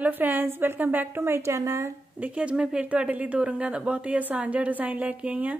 Hello friends welcome back to my channel ਦੇਖਿਓ ਅੱਜ ਮੈਂ ਫਿਰ ਤੁਹਾਡੇ ਲਈ ਦੋ ਰੰਗਾਂ ਦਾ ਬਹੁਤ ਹੀ ਆਸਾਨ ਜਿਹਾ ਡਿਜ਼ਾਈਨ ਲੈ ਕੇ ਆਈ ਹਾਂ।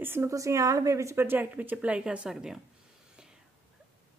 ਇਸ ਨੂੰ ਤੁਸੀਂ ਆਲ ਬੇ ਵਿੱਚ ਪ੍ਰੋਜੈਕਟ ਵਿੱਚ ਅਪਲਾਈ ਕਰ ਸਕਦੇ ਹੋ।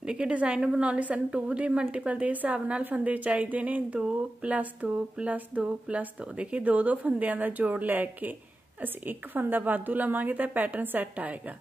ਦੇਖਿਓ ਡਿਜ਼ਾਈਨ ਨੂੰ ਬਣਾਉਣ ਲਈ ਸਾਨੂੰ 2 ਦੇ ਮਲਟੀਪਲ ਦੇ ਹਿਸਾਬ ਨਾਲ ਫੰਦੇ ਚਾਹੀਦੇ ਨੇ। 2 2 2 2 ਦੇਖਿਓ ਦੋ। ਦੋ ਫੰਦਿਆਂ ਦਾ ਜੋੜ ਲੈ ਕੇ ਅਸੀਂ ਇੱਕ ਫੰਦਾ ਵਾਧੂ ਲਵਾਂਗੇ ਤਾਂ ਪੈਟਰਨ ਸੈੱਟ ਆਏਗਾ।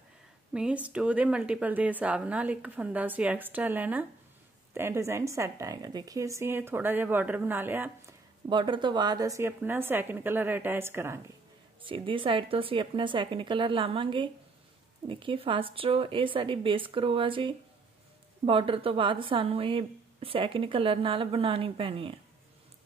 ਮੀਨਸ 2 ਦੇ ਮਲਟੀਪਲ ਦੇ ਹਿਸਾਬ ਨਾਲ ਇੱਕ ਫੰਦਾ ਅਸੀਂ ਐਕਸਟਰਾ ਲੈਣਾ। ਡਿਜ਼ਾਈਨ ਸੈੱਟ ਆਏਗਾ ਦੇਖਿਏ ਅਸੀਂ ਇਹ ਥੋੜਾ ਜਿਹਾ ਬਾਰਡਰ ਬਣਾ ਲਿਆ ਬਾਰਡਰ ਤੋਂ ਬਾਅਦ ਅਸੀਂ ਆਪਣਾ ਸੈਕਿੰਡ ਕਲਰ ਅਟੈਚ ਕਰਾਂਗੇ ਸਿੱਧੀ ਸਾਈਡ ਤੋਂ ਅਸੀਂ ਆਪਣਾ ਸੈਕਿੰਡ ਕਲਰ ਲਾਵਾਂਗੇ ਦੇਖਿਏ ਫਸਟ ਰੋ ਇਹ ਸਾਡੀ ਬੇਸ ਕਰੋ ਆ ਜੀ ਬਾਰਡਰ ਤੋਂ ਬਾਅਦ ਸਾਨੂੰ ਇਹ ਸੈਕਿੰਡ ਕਲਰ ਨਾਲ ਬਣਾਣੀ ਪੈਣੀ ਹੈ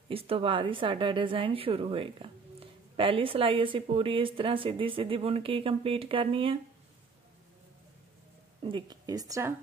ਇਸ ਤੋਂ ਬਾਅਦ ਹੀ ਸਾਡਾ ਡਿਜ਼ਾਈਨ ਸ਼ੁਰੂ ਹੋਏਗਾ ਪਹਿਲੀ ਸਲਾਈ ਅਸੀਂ ਪੂਰੀ ਇਸ ਤਰ੍ਹਾਂ ਸਿੱਧੀ ਸਿੱਧੀ ਬੁਣ ਕੇ ਕੰਪਲੀਟ ਕਰਨੀ ਹੈ ਦੇਖੀ ਇਸ ਤਰ੍ਹਾਂ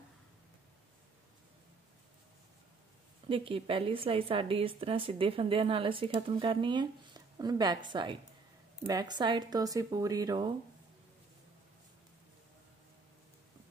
ਦੇਖੀ, ਪਹਿਲੀ ਸਲਾਈ ਸਾਡੀ ਇਸ ਤਰ੍ਹਾਂ ਸਿੱਧੇ ਫੰਦਿਆਂ ਨਾਲ ਅਸੀਂ ਖਤਮ ਕਰਨੀ ਹੈ। ਹੁਣ ਬੈਕ ਸਾਈਡ ਬੈਕ ਸਾਈਡ ਤੋਂ ਅਸੀਂ ਪੂਰੀ ਰੋ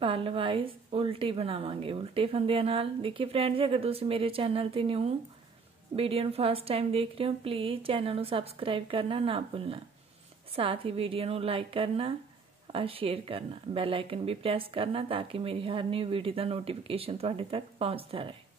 ਪੱਲ ਵਾਈਜ਼ ਉਲਟੀ ਬਣਾਵਾਂਗੇ। ਉਲਟੇ ਫੰਦਿਆਂ ਨਾਲ। ਦੇਖੀ ਫਰੈਂਡਸ ਅਗਰ ਤੁਸੀਂ ਮੇਰੇ ਚੈਨਲ ਤੇ ਨਿਊ ਵੀਡੀਓ ਨੂੰ ਫਸਟ ਟਾਈਮ ਦੇਖ ਰਹੇ ਹੋ ਪਲੀਜ਼ ਚੈਨਲ ਨੂੰ ਸਬਸਕ੍ਰਾਈਬ ਕਰਨਾ ਨਾ ਭੁੱਲਣਾ। ਸਾਥ ਹੀ ਵੀਡੀਓ ਨੂੰ ਲਾਈਕ ਕਰਨਾ ਔਰ ਸ਼ੇਅਰ ਕਰਨਾ। ਬੈਲ ਆਈਕਨ ਵੀ ਪ੍ਰੈਸ ਕਰਨਾ ਤਾਂ ਕਿ ਮੇਰੀ ਹਰ ਨਿਊ ਵੀਡੀਓ ਦਾ ਨੋਟੀਫਿਕੇਸ਼ਨ ਤੁਹਾਡੇ ਤੱਕ ਪਹੁੰਚਦਾ ਰਹੇ।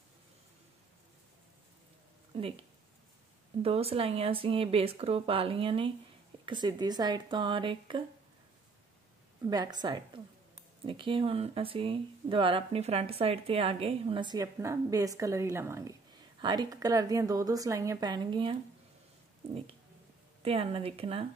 ਦੇਖੀ, ਦੋ ਸਲਾਈਆਂ ਅਸੀਂ ਇਹ ਬੇਸ ਕਰੋ ਪਾ ਲਈਆਂ ਨੇ, ਇੱਕ ਸਿੱਧੀ ਸਾਈਡ ਤੋਂ ਔਰ ਇੱਕ ਬੈਕ ਸਾਈਡ ਤੋਂ। ਦੇਖੀਏ ਹੁਣ ਅਸੀਂ ਦੁਬਾਰਾ ਆਪਣੀ ਫਰੰਟ ਸਾਈਡ ਤੇ ਆ ਗਏ, ਹੁਣ ਅਸੀਂ ਆਪਣਾ ਬੇਸ ਕਲਰ ਹੀ ਲਵਾਂਗੇ। ਹਰ ਇੱਕ ਕਲਰ ਦੀਆਂ ਦੋ ਦੋ ਸਲਾਈਆਂ ਪੈਣਗੀਆਂ। ਦੇਖੀ, ਧਿਆਨ ਨਾਲ ਦੇਖਣਾ।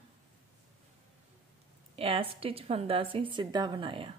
ਐ ਸਟਿਚ ਫੰਦਾ ਅਸੀਂ ਸਿੱਧਾ ਬਣਾਇਆ।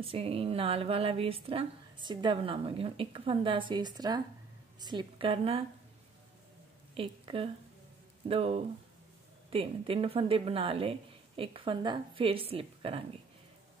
ਅਸੀਂ ਨਾਲ ਵਾਲਾ ਵੀ ਇਸ ਤਰ੍ਹਾਂ ਸਿੱਧਾ ਬਣਾਵਾਂਗੇ। ਹੁਣ ਇੱਕ ਫੰਦਾ ਅਸੀਂ ਇਸ ਤਰ੍ਹਾਂ ਸਲਿਪ ਕਰਨਾ। 1 2 3 ਤਿੰਨ ਫੰਦੇ ਬਣਾ ਲਏ। ਇੱਕ ਫੰਦਾ ਫੇਰ ਸਲਿਪ ਕਰਾਂਗੇ।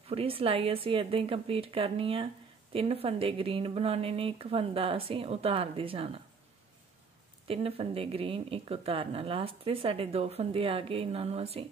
ਪੂਰੀ ਸਲਾਈ ਅਸੀਂ ਇਦਾਂ ਹੀ ਕੰਪਲੀਟ ਕਰਨੀ ਆ। ਤਿੰਨ ਫੰਦੇ ਗ੍ਰੀਨ ਬਣਾਉਣੇ ਨੇ। ਇੱਕ ਫੰਦਾ ਅਸੀਂ ਉਤਾਰਦੇ ਜਾਣਾ। ਤਿੰਨ ਫੰਦੇ ਗ੍ਰੀਨ, ਇੱਕ ਉਤਾਰਨਾ। ਲਾਸਟ ਤੇ ਸਾਡੇ ਦੋ ਫੰਦੇ ਆ ਗਏ। ਇਹਨਾਂ ਨੂੰ ਅਸੀਂ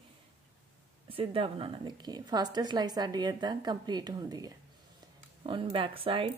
ਸਿੱਧਾ ਬਣਾਉਣਾ। ਦੇਖੀਏ। ਫਸਟ ਸਲਾਈ ਸਾਡੀ ਇਦਾਂ ਕੰਪਲੀਟ ਹੁੰਦੀ ਹੈ। ਹੁਣ back side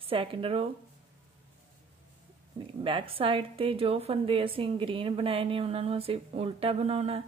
second row back side ਤੇ ਜੋ ਫੰਦੇ ਅਸੀਂ ਗ੍ਰੀਨ ਬਣਾਏ ਨੇ, ਉਹਨਾਂ ਨੂੰ ਅਸੀਂ ਉਲਟਾ ਬਣਾਉਣਾ।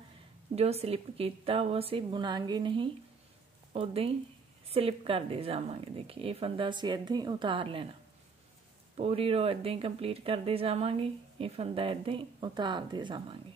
ਜੋ ਸਲਿਪ ਕੀਤਾ, ਉਹ ਅਸੀਂ ਬੁਣਾਂਗੇ ਨਹੀਂ ਉਦਾਂ ਹੀ ਸਲਿਪ ਕਰਦੇ ਜਾਵਾਂਗੇ। ਦੇਖੀ, ਇਹ ਫੰਦਾ ਅਸੀਂ ਇਦਾਂ ਹੀ ਉਤਾਰ ਲੈਣਾ। ਪੂਰੀ ਰੋ ਇਦਾਂ ਹੀ ਕੰਪਲੀਟ ਕਰਦੇ ਜਾਵਾਂਗੇ, ਇਹ ਫੰਦਾ ਇਦਾਂ ਹੀ ਉਤਾਰਦੇ ਜਾਵਾਂਗੇ।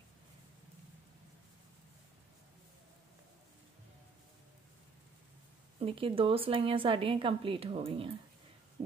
ਦੇਖੀ, ਦੋ ਸਲਾਈਆਂ ਸਾਡੀਆਂ ਕੰਪਲੀਟ ਹੋ ਗਈਆਂ।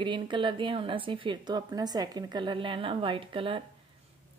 ਗ੍ਰੀਨ ਕਲਰ ਦੀਆਂ ਹੁਣ ਅਸੀਂ ਫਿਰ ਤੋਂ ਆਪਣਾ ਸੈਕਿੰਡ ਕਲਰ ਲੈਣਾ ਵਾਈਟ ਕਲਰ।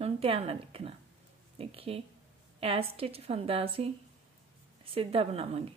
ਹੁਣ ਧਿਆਨ ਨਾਲ ਦੇਖਣਾ। ਦੇਖੀਏ ਐ ਸਟਿਚ ਫੰਦਾ ਅਸੀਂ ਸਿੱਧਾ ਬਣਾਵਾਂਗੇ।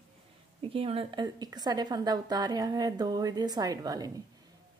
ਦੇਖੀਏ, ਹੁਣ ਇੱਕ ਸਾਡੇ ਫੰਦਾ ਉਤਾਰਿਆ ਹੋਇਆ, ਦੋ ਇਹਦੇ ਸਾਈਡ ਵਾਲੇ ਨੇ।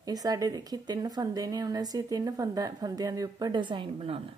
ਇਹ ਸਾਡੇ ਦੇਖੀ ਤਿੰਨ ਫੰਦੇ ਨੇ। ਹੁਣ ਅਸੀਂ ਤਿੰਨ ਫੰਦਾ, ਫੰਦਿਆਂ ਦੇ ਉੱਪਰ ਡਿਜ਼ਾਈਨ ਬਣਾਉਣਾ।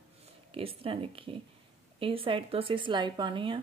ਕਿਸ ਤਰ੍ਹਾਂ ਦੇਖੀਏ, ਇਹ ਸਾਈਡ ਤੋਂ ਅਸੀਂ ਸਲਾਈ ਪਾਣੀ ਆ।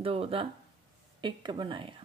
ਦੋ ਦਾ ਇੱਕ ਬਣਾਇਆ।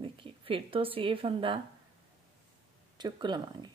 ਦੇਖੀ ਫਿਰ ਤੋਂ ਅਸੀਂ ਇਹ ਫੰਦਾ ਚੁੱਕ ਲਵਾਂਗੇ।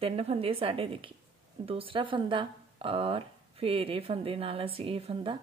ਤਿੰਨ ਫੰਦੇ ਸਾਡੇ ਦੇਖੀ। ਦੂਸਰਾ ਫੰਦਾ ਔਰ ਫਿਰ ਇਹ ਫੰਦੇ ਨਾਲ ਅਸੀਂ ਇਹ ਫੰਦਾ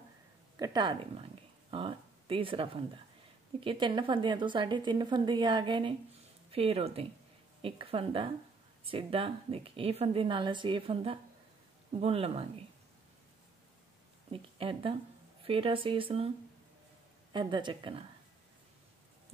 ਘਟਾ ਦੇਵਾਂਗੇ ਔਰ ਤੀਸਰਾ ਫੰਦਾ। ਦੇਖੀ, ਤਿੰਨ ਫੰਦਿਆਂ ਤੋਂ ਸਾਡੇ ਤਿੰਨ ਫੰਦੇ ਆ ਗਏ ਨੇ। ਫਿਰ ਉਹਦੇ ਇੱਕ ਫੰਦਾ ਸਿੱਧਾ, ਦੇਖੀ, ਇਹ ਫੰਦੇ ਨਾਲ ਅਸੀਂ ਇਹ ਫੰਦਾ ਬੁਣ ਲਵਾਂਗੇ। ਦੇਖੀ ਐਦਾਂ ਫਿਰ ਅਸੀਂ ਇਸ ਨੂੰ ਐਦਾਂ ਚੱਕਣਾ।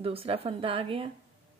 ਦੂਸਰਾ ਫੰਦਾ ਆ ਗਿਆ।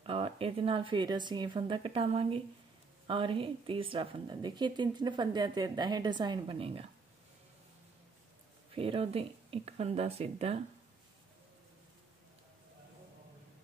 ਔਰ ਇਹਦੇ ਨਾਲ ਫਿਰ ਅਸੀਂ ਇਹ ਫੰਦਾ ਕਟਾਵਾਂਗੇ ਔਰ ਇਹ ਤੀਸਰਾ ਫੰਦਾ। ਦੇਖੀਏ, ਤਿੰਨ ਤਿੰਨ ਫੰਦਿਆਂ ਤੇ ਇਦਾਂ ਇਹ ਡਿਜ਼ਾਈਨ ਬਣੇਗਾ। ਫਿਰ ਉਹਦੇ ਇੱਕ ਫੰਦਾ ਸਿੱਧਾ।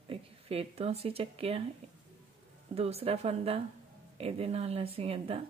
ਦੇਖੀ ਫਿਰ ਤੋਂ ਅਸੀਂ ਚੱਕਿਆ। ਦੂਸਰਾ ਫੰਦਾ, ਇਹਦੇ ਨਾਲ ਅਸੀਂ ਇਦਾਂ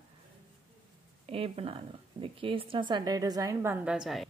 ਇਹ ਬਣਾ ਲਵਾਂ। ਦੇਖੀ ਇਸ ਤਰ੍ਹਾਂ ਸਾਡਾ ਇਹ ਡਿਜ਼ਾਈਨ ਬਣਦਾ ਜਾਏ।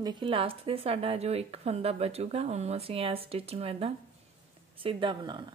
ਦੇਖੀ ਲਾਸਟ ਤੇ ਸਾਡਾ ਜੋ ਇੱਕ ਫੰਦਾ ਬਚੂਗਾ, ਉਹਨੂੰ ਅਸੀਂ ਐ ਸਟਿਚ ਨੂੰ ਇਦਾਂ ਸਿੱਧਾ ਬਣਾਉਣਾ।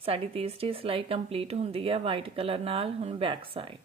ਸਾਡੀ ਤੀਸਰੀ ਸਲਾਈ ਕੰਪਲੀਟ ਹੁੰਦੀ ਹੈ ਵਾਈਟ ਕਲਰ ਨਾਲ, ਹੁਣ ਬੈਕ ਸਾਈਡ।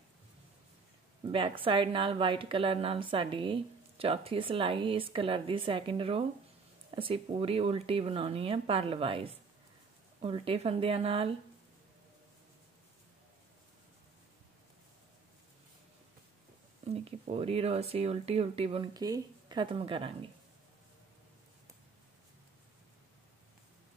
ਬੈਕ ਸਾਈਡ ਨਾਲ, ਵਾਈਟ ਕਲਰ ਨਾਲ ਸਾਡੀ ਚੌਥੀ ਸਲਾਈ, ਇਸ ਕਲਰ ਦੀ ਸੈਕਿੰਡ ਰੋ। ਅਸੀਂ ਪੂਰੀ ਉਲਟੀ ਬਣਾਉਣੀ ਹੈ ਪਰਲ ਵਾਈਜ਼। ਉਲਟੇ ਫੰਦਿਆਂ ਨਾਲ। ਨਿੱਕੀ ਪੂਰੀ ਰੋ ਅਸੀਂ ਉਲਟੀ ਉਲਟੀ ਬੁਣ ਕੇ ਖਤਮ ਕਰਾਂਗੇ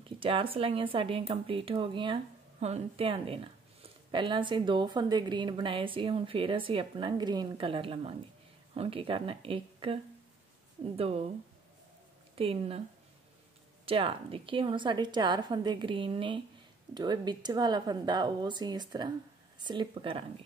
ਕਿ ਚਾਰ ਸਲਾਈਆਂ ਸਾਡੀਆਂ ਕੰਪਲੀਟ ਹੋ ਗਈਆਂ, ਹੁਣ ਧਿਆਨ ਦੇਣਾ। ਪਹਿਲਾਂ ਅਸੀਂ ਦੋ ਫੰਦੇ ਗ੍ਰੀਨ ਬਣਾਏ ਸੀ, ਹੁਣ ਫਿਰ ਅਸੀਂ ਆਪਣਾ ਗ੍ਰੀਨ ਕਲਰ ਲਵਾਂਗੇ। ਹੁਣ ਕੀ ਕਰਨਾ 1 2 3 4 ਦੇਖੀਏ ਹੁਣ ਸਾਡੇ ਚਾਰ ਫੰਦੇ ਗ੍ਰੀਨ ਨੇ, ਜੋ ਇਹ ਵਿੱਚ ਵਾਲਾ ਫੰਦਾ, ਉਹ ਅਸੀਂ ਇਸ ਤਰ੍ਹਾਂ ਸਲਿੱਪ ਕਰਾਂਗੇ।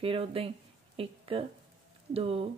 ਫਿਰ ਉਦਾਂ ਹੀ 1 2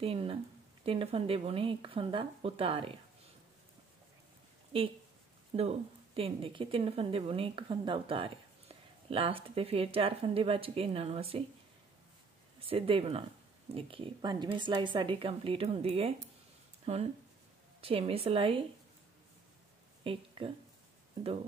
3 ਤਿੰਨ ਫੰਦੇ ਬੁਣੇ, ਇੱਕ ਫੰਦਾ ਉਤਾਰਿਆ। 1 2 3 ਦੇਖੀ, ਤਿੰਨ ਫੰਦੇ ਬੁਣੇ, ਇੱਕ ਫੰਦਾ ਉਤਾਰਿਆ। ਲਾਸਟ ਤੇ ਫਿਰ ਚਾਰ ਫੰਦੇ ਬਚ ਕੇ ਇਹਨਾਂ ਨੂੰ ਅਸੀਂ ਸਿੱਧੇ ਬਣਾਉਣਾ। ਦੇਖੀ, ਪੰਜਵੀਂ ਸਲਾਈ ਸਾਡੀ ਕੰਪਲੀਟ ਹੁੰਦੀ ਹੈ। ਹੁਣ ਛੇਵੀਂ ਸਲਾਈ 1 2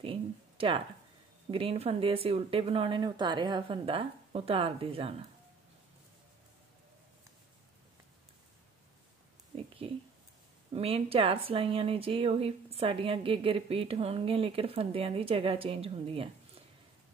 3 4 ਗ੍ਰੀਨ ਫੰਦੇ ਅਸੀਂ ਉਲਟੇ ਬਣਾਉਣੇ ਨੇ ਉਤਾਰਿਆ ਹੋਇਆ ਫੰਦਾ ਉਤਾਰਦੇ ਜਾਣਾ। ਦੇਖੀ ਮੇਨ ਚਾਰ ਸਲਾਈਆਂ ਨੇ ਜੀ, ਉਹੀ ਸਾਡੀਆਂ ਅੱਗੇ ਅੱਗੇ ਰਿਪੀਟ ਹੋਣਗੀਆਂ, ਲੇਕਿਨ ਫੰਦਿਆਂ ਦੀ ਜਗ੍ਹਾ ਚੇਂਜ ਹੁੰਦੀ ਹੈ।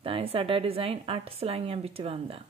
ਤਾਂ ਇਹ ਸਾਡਾ ਡਿਜ਼ਾਈਨ 8 ਸਲਾਈਆਂ ਵਿੱਚ ਬਣਦਾ।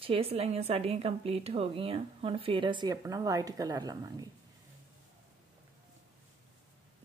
6 ਸਲਾਈਆਂ ਸਾਡੀਆਂ ਕੰਪਲੀਟ ਹੋ ਗਈਆਂ, ਹੁਣ ਫੇਰ ਅਸੀਂ ਆਪਣਾ ਵਾਈਟ ਕਲਰ ਲਵਾਂਗੇ।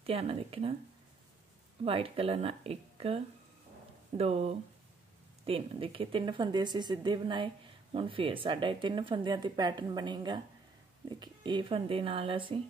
ਧਿਆਨ ਨਾਲ ਦੇਖਣਾ ਵਾਈਟ ਕਲਰ ਨਾਲ 1 2 3 ਦੇਖੇ ਤਿੰਨ ਫੰਦੇ ਅਸੀਂ ਸਿੱਧੇ ਬਣਾਏ। ਹੁਣ ਫੇਰ ਸਾਡਾ ਇਹ ਤਿੰਨ ਫੰਦਿਆਂ ਤੇ ਪੈਟਰਨ ਬਣੇਗਾ। ਦੇਖੀ, ਇਹ ਫੰਦੇ ਨਾਲ ਅਸੀਂ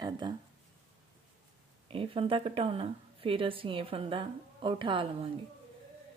ਐਦਾਂ ਇਹ ਫੰਦਾ ਘਟਾਉਣਾ ਫਿਰ ਅਸੀਂ ਇਹ ਫੰਦਾ ਉਠਾ ਲਵਾਂਗੇ।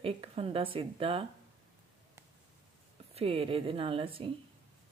ਇੱਕ ਫੰਦਾ ਸਿੱਧਾ, ਫੇਰ ਇਹਦੇ ਨਾਲ ਅਸੀਂ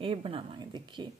ਇਹ ਬਣਾਵਾਂਗੇ, ਦੇਖੀਏ।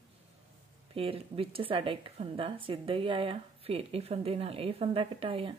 ਫਿਰ ਵਿੱਚ ਸਾਡਾ ਇੱਕ ਫੰਦਾ ਸਿੱਧਾ ਹੀ ਆਇਆ, ਫਿਰ ਇਹ ਫੰਦੇ ਨਾਲ ਇਹ ਫੰਦਾ ਘਟਾਇਆ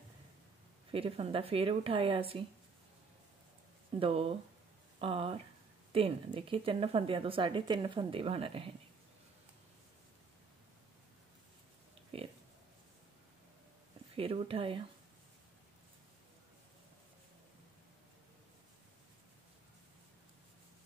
ਫਿਰ ਇਹ ਫੰਦਾ ਫੇਰ ਉਠਾਇਆ ਅਸੀਂ। ਦੋ ਔਰ ਤਿੰਨ, ਦੇਖੀ, ਤਿੰਨ ਫੰਦਿਆਂ ਤੋਂ ਸਾਡੇ ਤਿੰਨ ਫੰਦੇ ਬਣ ਰਹੇ ਨੇ। ਫਿਰ ਫਿਰ ਉਠਾਇਆ।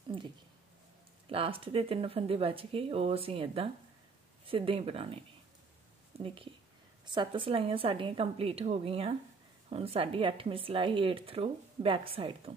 ਜੀ ਲਾਸਟ ਦੇ ਤਿੰਨ ਫੰਦੇ ਬਚ ਗਏ, ਉਹ ਅਸੀਂ ਇਦਾਂ ਸਿੱਧੇ ਹੀ ਬਣਾਉਣੇ ਨੇ। ਦੇਖੀ, ਸੱਤ ਸਲਾਈਆਂ ਸਾਡੀਆਂ ਕੰਪਲੀਟ ਹੋ ਗਈਆਂ। ਹੁਣ ਸਾਡੀ ਅੱਠਵੀਂ ਸਲਾਈ 8th ਥਰੂ ਬੈਕ ਸਾਈਡ ਤੋਂ।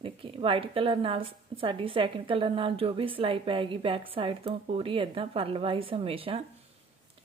ਦੇਖੀ ਵਾਈਟ ਕਲਰ ਨਾਲ ਸਾਡੀ ਸੈਕਿੰਡ ਕਲਰ ਨਾਲ ਜੋ ਵੀ ਸਲਾਈ ਪੈਗੀ ਬੈਕ ਸਾਈਡ ਤੋਂ ਪੂਰੀ ਇਦਾਂ ਪਰਲ ਵਾਈਜ਼ ਹਮੇਸ਼ਾ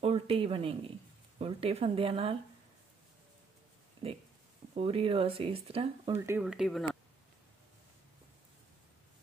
ਉਲਟੀ ਬਣੇਗੀ। ਉਲਟੇ ਫੰਦਿਆਂ ਨਾਲ ਦੇਖ, ਪੂਰੀ ਰੋ ਅਸੀਂ ਇਸ ਤਰ੍ਹਾਂ ਉਲਟੀ ਉਲਟੀ ਬਣਾ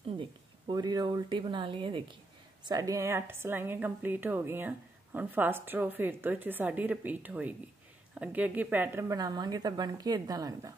ਦੇਖੀ, ਪੂਰੀ ਰੋ ਉਲਟੀ ਬਣਾ ਲਈ ਹੈ ਦੇਖੀ। ਸਾਡੀਆਂ ਇਹ 8 ਸਲਾਈਆਂ ਕੰਪਲੀਟ ਹੋ ਗਈਆਂ, ਹੁਣ ਫਸਟ ਰੋ ਫਿਰ ਤੋਂ ਇੱਥੇ ਸਾਡੀ ਰਿਪੀਟ ਹੋਏਗੀ। ਅੱਗੇ ਅੱਗੇ ਪੈਟਰਨ ਬਣਾਵਾਂਗੇ ਤਾਂ ਬਣ ਕੇ ਇਦਾਂ ਲੱਗਦਾ।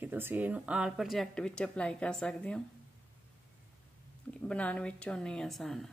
ਕਿ ਤੁਸੀਂ ਇਹਨੂੰ ਆਲ ਪ੍ਰੋਜੈਕਟ ਵਿੱਚ ਅਪਲਾਈ ਕਰ ਸਕਦੇ ਹੋ। ਬਣਾਉਣ ਵਿੱਚ ਨਹੀਂ ਆਸਾਨ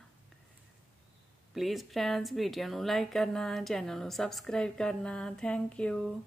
ਪਲੀਜ਼ ਫਰੈਂਡਸ ਵੀਡੀਓ ਨੂੰ ਲਾਈਕ ਕਰਨਾ ਚੈਨਲ ਨੂੰ ਸਬਸਕ੍ਰਾਈਬ ਕਰਨਾ। Thank you